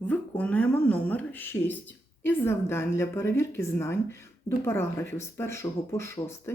Виконуємо номер 6 із завдань для перевірки знань до параграфів з 1 по 6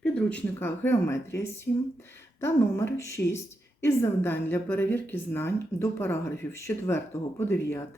підручника Геометрія 7 та номер 6 із завдань для перевірки знань до параграфів з 4 по 9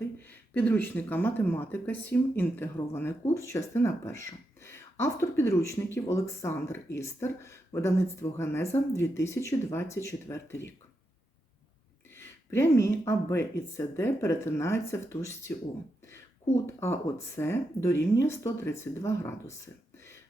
підручника Математика 7 інтегрований курс, частина 1. Автор підручників Олександр Істер, видавництво Генеза 2024 рік. Прямі АБ і СД перетинаються в точці О. Кут АОЦ дорівнює 132 градуси.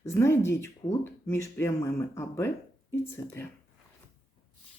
Знайдіть кут між прямими АБ і СД.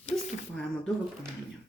Приступаємо до виконання.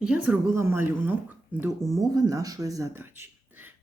Я зробила малюнок до умови нашої задачі.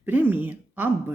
Прямі АБ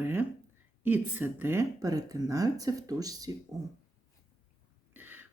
і СД перетинаються в точці О.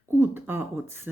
Кут АОЦ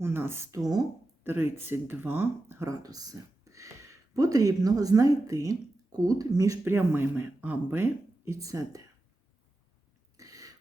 у нас 132 градуси. Потрібно знайти кут між прямими АБ і СД.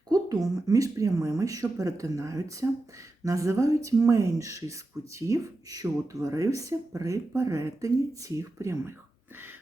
Кутом між прямими, що перетинаються, називають менший з кутів, що утворився при перетині цих прямих.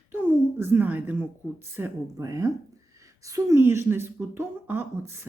Тому знайдемо кут СОБ, суміжний з кутом АОЦ.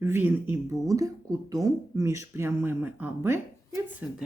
Він і буде кутом між прямими АБ і СД.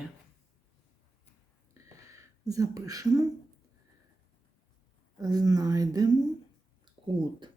Запишемо, знайдемо кут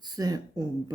СОБ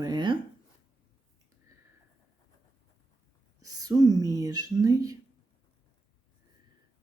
суміжний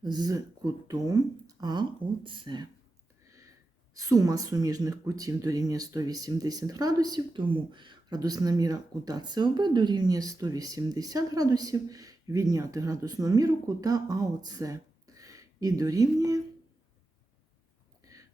з кутом АОЦ. Сума суміжних кутів дорівнює 180 градусів, тому градусна міра кута СОБ дорівнює 180 градусів, відняти градусну міру кута АОЦ. І дорівнює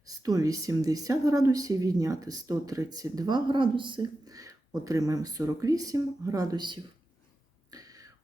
180 градусів, відняти 132 градуси, отримаємо 48 градусів.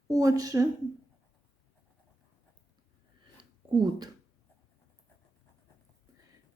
Отже, кут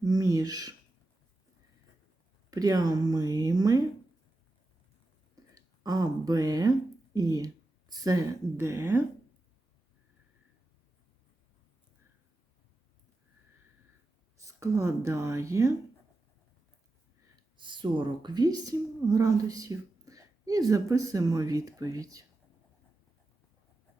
між прямими АБ і СД складає 48 градусів і записуємо відповідь.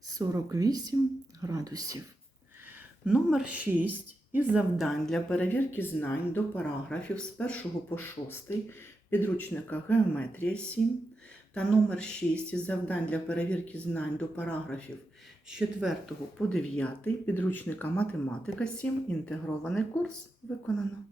48 градусів. Номер 6 із завдань для перевірки знань до параграфів з 1 по 6 підручника Геометрія 7 та номер 6 із завдань для перевірки знань до параграфів з 4 по 9 підручника Математика 7 інтегрований курс виконано.